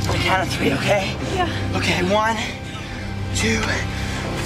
On the count of three, okay? Yeah. Okay, one, two,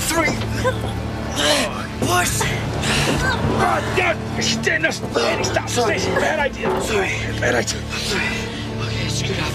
three. Push! Oh, yeah. Stand up. Danny, stop. Sorry. Stay. Bad idea. Sorry. Bad idea. Okay, screwed up.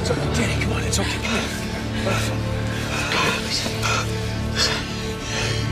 It's okay. Danny, come on. It's okay. Come on.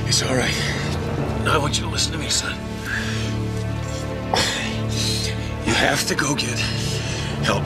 It's all right. Now I want you to listen to me, son. Have to go get help.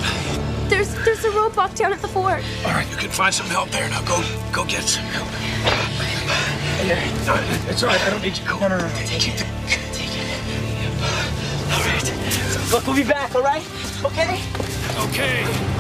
There's there's a roadblock down at the fort. All right, you can find some help there. Now go, go get some help. No, it's all right. I don't need you. Go. No, no, no. Take it. Take it. All right. Look, we'll be back, all right? Okay? Okay. Okay,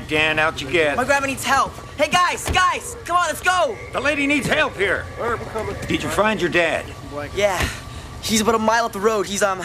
right, Dan, out you get. My grandma needs help. Hey, guys, guys, come on, let's go. The lady needs help here. We're coming. Did you find your dad? Yeah, he's about a mile up the road. He's um,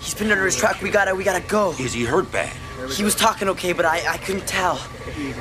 he's pinned under his truck. We gotta, we gotta go. Is he hurt bad? He was talking okay, but I, I couldn't tell.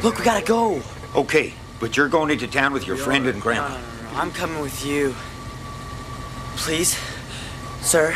Look, we gotta go. Okay, but you're going into town with your friend and grandma. I'm coming with you. Please, sir.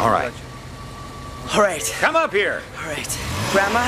All right. All right. Come up here. All right. Grandma,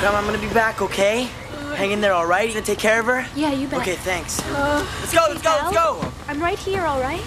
Grandma, I'm gonna be back, okay? Hang in there, all right? You gonna take care of her? Yeah, you bet. Okay, thanks. Uh, Let's go, let's go, let's go. I'm right here, all right?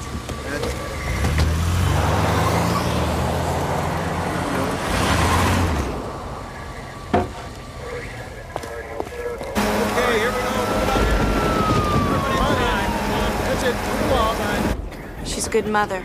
Okay, here we go. That's it. Move along. She's a good mother.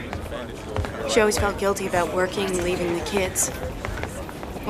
She always felt guilty about working and leaving the kids.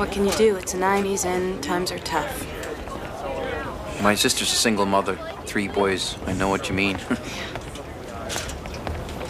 What can you do? It's the 90s and times are tough. My sister's a single mother, three boys. I know what you mean.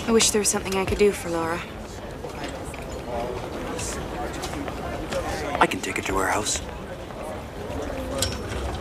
I wish there was something I could do for Laura. I can take her to her house.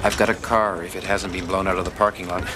I've got a car if it hasn't been blown out of the parking lot.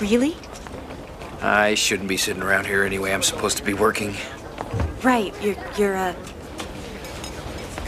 Really? I shouldn't be sitting around here anyway. I'm supposed to be working. Right. You're you're a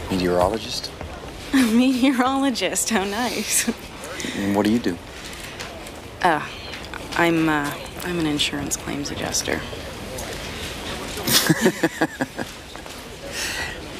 Meteorologist? meteorologist. How nice. And what do you do? Uh, I'm uh, I'm an insurance claims adjuster.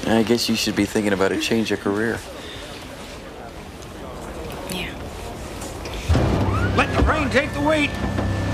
I guess you should be thinking about a change of career. Yeah. Let the rain take the weight.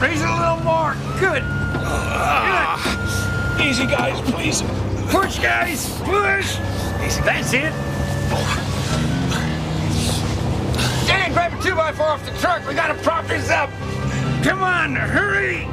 Raise it a little more. Good. Ah. Easy, guys, please. Push, guys. Push. That's it. Dan, grab a two by four off the truck. We gotta prop this up. Come on, hurry.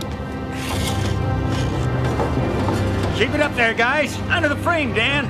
Keep it up there, guys. Under the frame, Dan.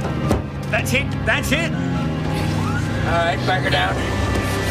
That's it. That's it. All right, back her down.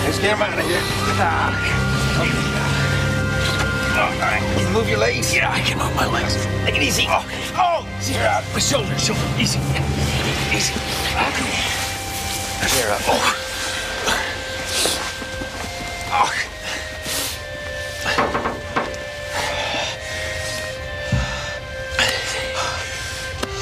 Let's get him out of here. Ah. All right, can you move your legs? Yeah, I can move my legs. Take it easy. Oh, oh. My shoulder, shoulder. Easy. Easy. Okay. Here, uh, oh. Oh.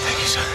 Thank you, son.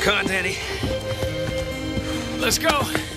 Come on, Danny. Let's go.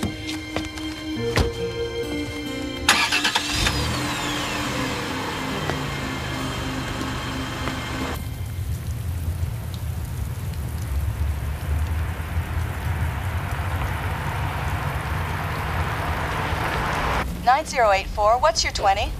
Nine zero eight four. What's your twenty?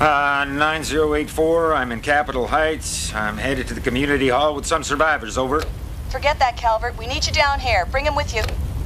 Uh, 9084. I'm in Capitol Heights. I'm headed to the community hall with some survivors. Over. Forget that, Calvert. We need you down here. Bring him with you.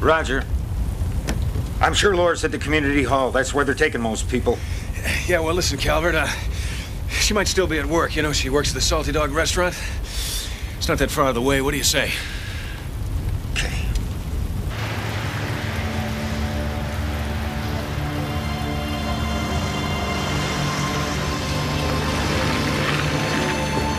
Roger. I'm sure Laura's at the community hall. That's where they're taking most people. Yeah, well, listen, Calvert. Uh, she might still be at work. You know, she works at the Salty Dog restaurant. It's not that far out of the way. What do you say?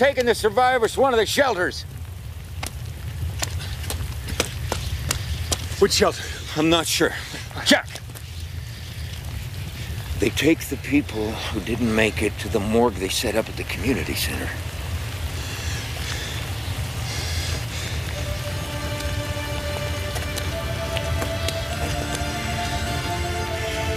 Means the survivors to one of the shelters. Which shelter? I'm not sure. Jack! They take the people who didn't make it to the morgue they set up at the community center.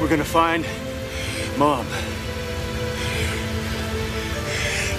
We're gonna find Mom.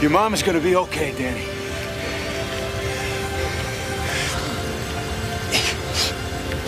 Your mom is gonna be okay, Danny.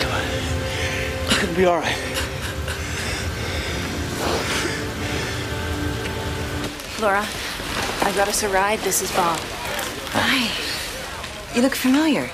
Come on. It's gonna be all right. Laura, I got us a ride. This is Bob. Hi. You look familiar.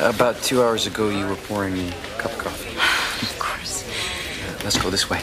About two hours ago, you were pouring me a cup of coffee. Of course. Let's go this way.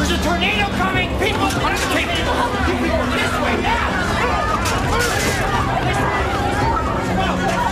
There's a tornado coming! People, keep people this way now! This way.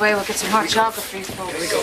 We'll get some hot chocolate for you folks. Here we go.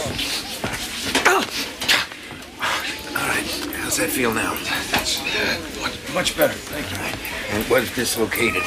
All right, how's that feel now? That's uh, much, much better. Thank you. And It was dislocated.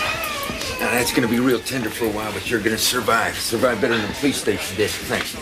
Now, that's gonna be real tender for a while, but you're gonna survive. Survive better than the police station did. Thanks.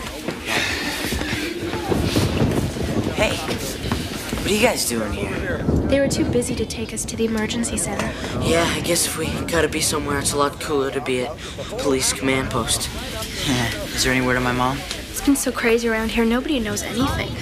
Hey, what are you guys doing here? They were too busy to take us to the emergency center. Yeah, I guess if we gotta be somewhere, it's a lot cooler to be at police command post. Is there any word on my mom? It's been so crazy around here, nobody knows anything.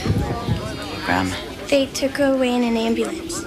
Grandma. They took her away in an ambulance.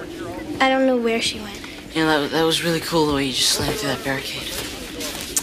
I don't know where she went. Yeah, that, that was really cool the way you just slammed through that barricade.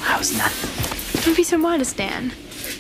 That was nothing. Don't be so modest, Dan.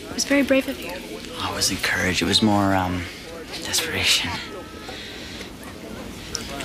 It was very brave of you. I wasn't courage. It was more, um, desperation.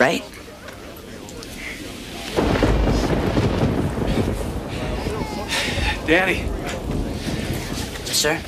Right? Danny. Sir?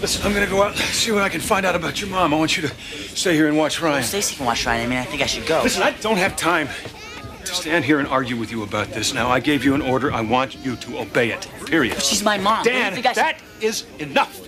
Listen, I'm gonna go out and see what I can find out about your mom. I want you to stay here and watch Ryan. Stacy can watch Ryan. I mean, I think I should go. Listen, I don't have time to stand here and argue with you about this. Now, I gave you an order. I want you to obey it. Period. But she's my mom. Dan, think I should- that is enough.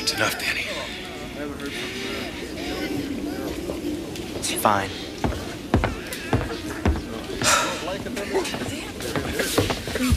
It's enough, Danny. It's fine. Well,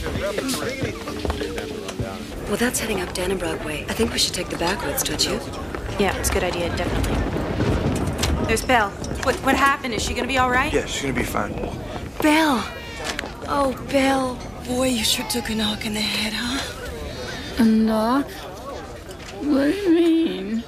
that's heading up Dannebrog way. I think we should take the back roads, don't you? Yeah, it's a good idea, definitely. There's Belle. What, what happened? Is she gonna be all right? Yeah, she's gonna be fine. Bill! Oh, Bill. Boy, you sure took a knock in the head, huh? A knock? What do you mean?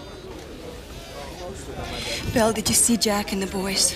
Bill, did you see Jack and the boys?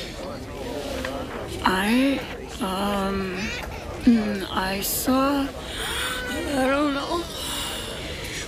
I, um, mm, I saw. I don't know.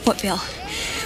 What, Bill?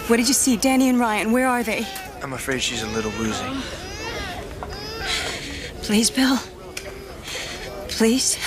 What did you see? Danny and Ryan, where are they? I'm afraid she's a little woozy. Please, Bill. Please.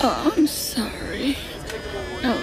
Oh, I'm sorry. No.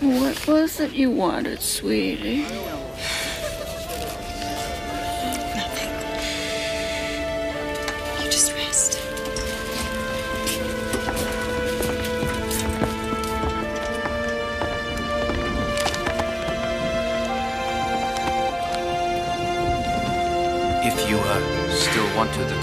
What was it you wanted, sweetie?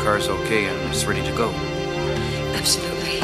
Car's okay and it's ready to go. Absolutely.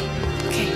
Okay.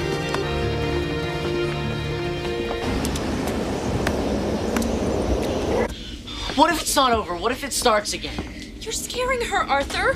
What if it's not over? What if it starts again? You're scaring her, Arthur.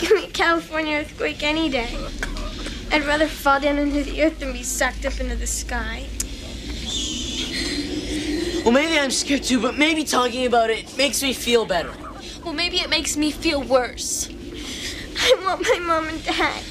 Give me a California earthquake any day. I'd rather fall down into the earth than be sucked up into the sky. Well, maybe I'm scared too, but maybe talking about it makes me feel better. Well, maybe it makes me feel worse. I want my mom and dad.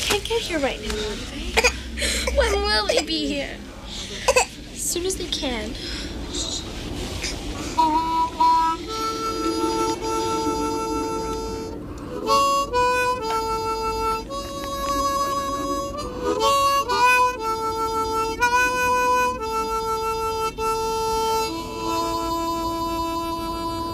Can't get here right now, when will they be here? As soon as they can.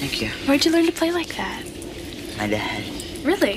Thank you. Where'd you learn to play like that? My dad. Really?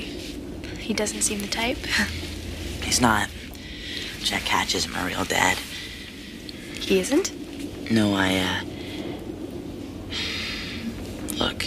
He doesn't seem the type. He's not. Jack Hatch isn't my real dad. He isn't? No, I, uh. Look,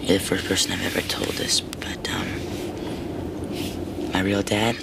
you're the first person I've ever told this, but, um. My real dad.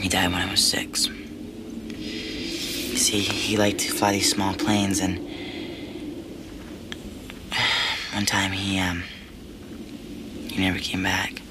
He died when I was six. See, he liked to fly these small planes, and. One time he, um. He never came back.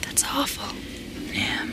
That's awful. Yeah.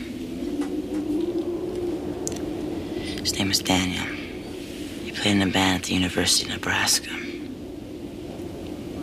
His name was Daniel. He played in a band at the University of Nebraska.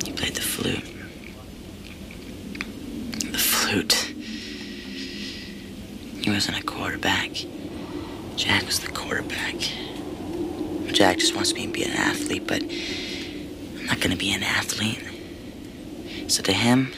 He played the flute. The flute. He wasn't a quarterback. Jack was the quarterback. Jack just wants me to be an athlete, but I'm not gonna be an athlete. So to him,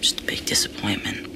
just a big disappointment.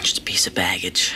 Just a piece of baggage.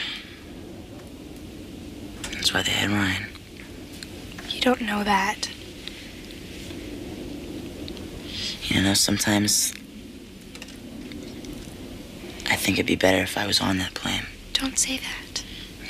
That's why they had Ryan. You don't know that. You know, sometimes I think it'd be better if I was on that plane. Don't say that.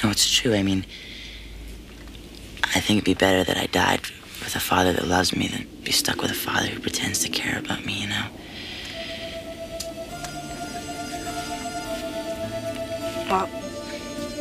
No, it's true. I mean, I think it'd be better that I died with a father that loves me than be stuck with a father who pretends to care about me, you know? Well,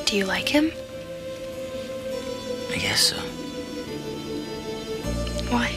do you like him? I guess so. Why?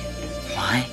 Why?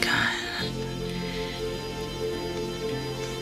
God.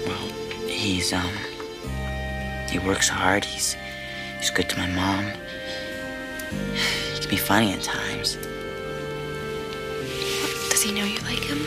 Well, he's, um. He works hard. He's. He's good to my mom. He can be funny at times. Does he know you like him?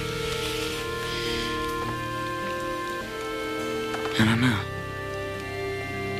I don't know.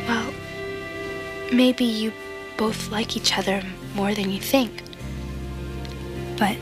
Well, maybe you both like each other more than you think. But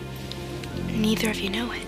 neither of you know it.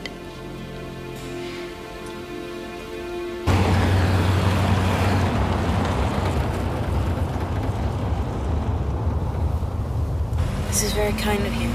Very kind of you.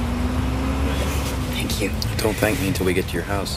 Thank you. Don't thank me until we get to your house.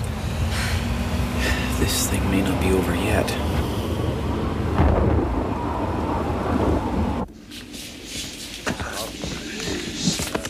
This thing may not be over yet.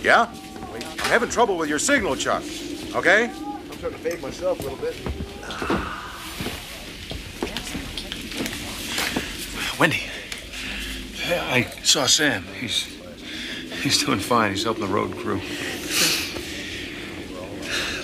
Yeah? I'm having trouble with your signal, Chuck. Okay? I'm starting to fade myself a little bit. Wendy. I saw Sam. He's he's doing fine. He's helping the road crew.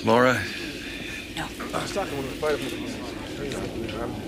Laura, I was talking to one of the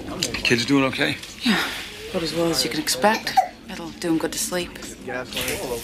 firemen. kids doing okay? Yeah, about as well as you can expect. It'll do him good to sleep. Gas line.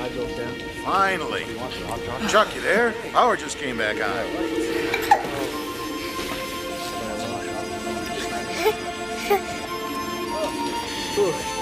I drove down. Finally. Chuck, you there? Power just came back on.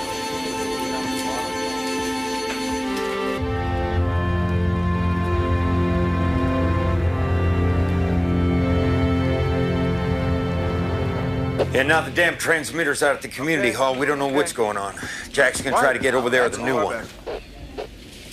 Yeah, now the damn transmitter's out at the community hall. We don't know what's going on. Jack's gonna try to get over there with the new one.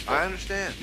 I understand.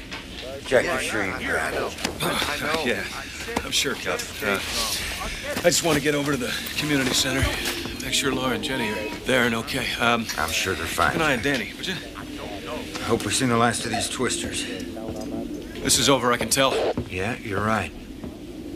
Jack, you sure you Yeah, I know. I know. Yeah, I'm sure, Cal. Uh, I just want to get over to the community center. Make sure Laura and Jenny are there and okay. Um, I'm sure they're fine. Keep an eye on Danny, would you? I hope we've seen the last of these twisters. This is over, I can tell. Yeah, you're right.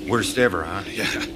Worst ever, huh? Yeah.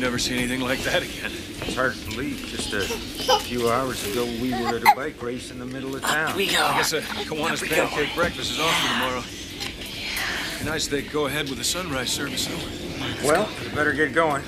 We never see anything like that again. It's hard to believe. Just a few hours ago, we were at a bike race in the middle of town. we go I guess uh, Kiwanis pancake breakfast is off for tomorrow. Be nice if they go ahead with the sunrise service, though. Well, you better get going.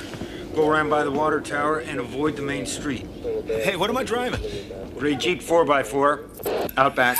Go around by the water tower and avoid the main street. Hey, what am I driving? Gray Jeep 4x4. Out back.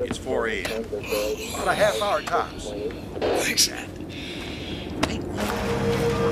It's 4 a.m. About a half hour tops. Thanks. It's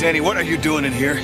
Danny, what are you doing in here?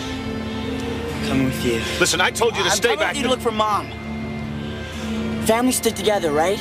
Coming with you. Listen, I told you to I'm stay coming back. with you to look for mom. Family stick together, right?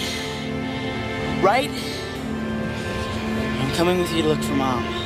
Right? I'm coming with you to look for mom.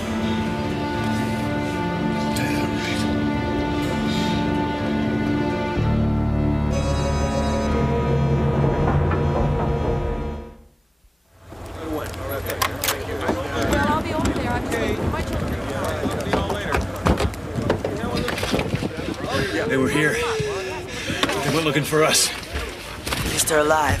They for us. At least they're alive.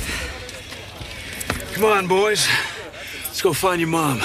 Come on, boys. Let's go find your mom.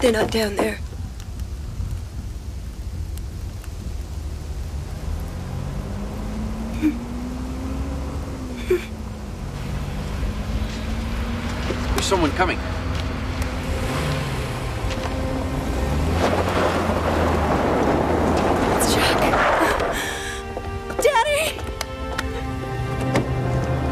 They're not down there.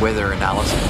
Weather analysis.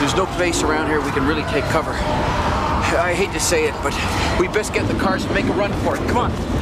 There's no place around here we can really take cover. I hate to say it, but we best get in the cars and make a run for it. Come on.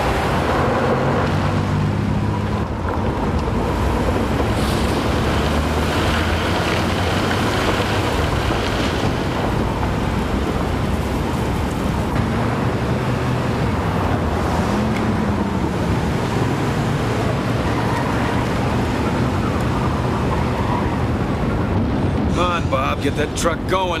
Get that truck going.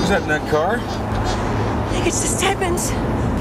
Who's that in that car? I think it's the Stedmans.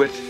Quit.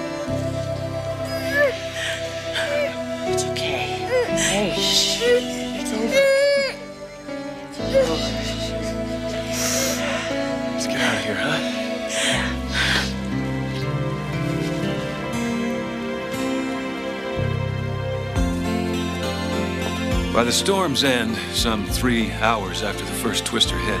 Storm's end, some three hours after the first twister hit,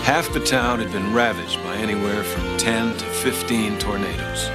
half the town had been ravaged by anywhere from 10 to 15 tornadoes,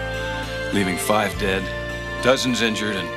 leaving five dead, dozens injured, and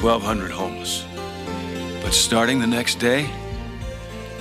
1,200 homeless. But starting the next day,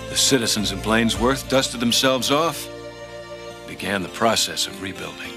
the citizens of Blainsworth dusted themselves off began the process of rebuilding.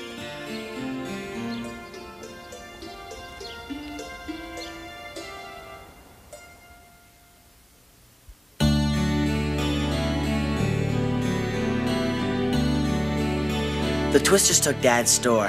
Twisters took Dad's store,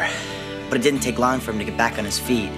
but it didn't take long for him to get back on his feet.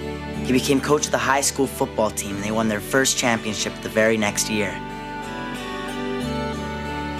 He became coach of the high school football team, and they won their first championship the very next year.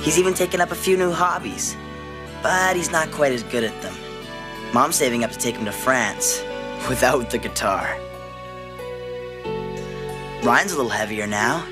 He's even taken up a few new hobbies, but he's not quite as good at them. Mom's saving up to take him to France without the guitar. Ryan's a little heavier now,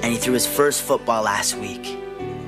and he threw his first football last week.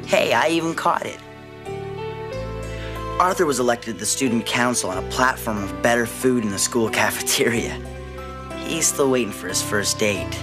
Hey, I even caught it. Arthur was elected to the student council on a platform of better food in the school cafeteria. He's still waiting for his first date.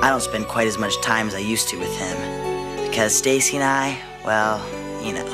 I don't spend quite as much time as I used to with him because Stacy and I, well, you know.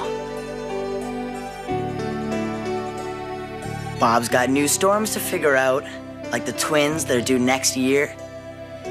Bob's got new storms to figure out, like the twins that are due next year.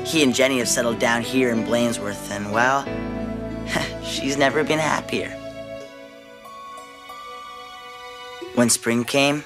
He and Jenny have settled down here in Blainsworth, and well, she's never been happier. When spring came,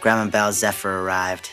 Grandma Belle Zephyr arrived,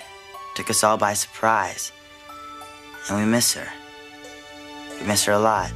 took us all by surprise, and we miss her. We miss her a lot.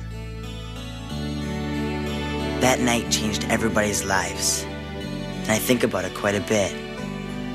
That night changed everybody's lives, and I think about it quite a bit.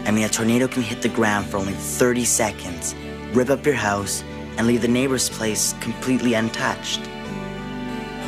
I mean, a tornado can hit the ground for only 30 seconds, rip up your house, and leave the neighbor's place completely untouched.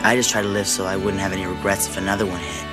I just try to live so I wouldn't have any regrets if another one hit.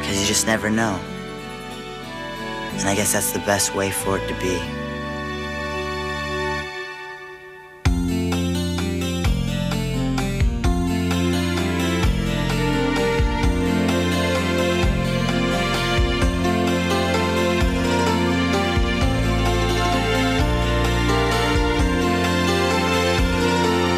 Because you just never know. And I guess that's the best way for it to be.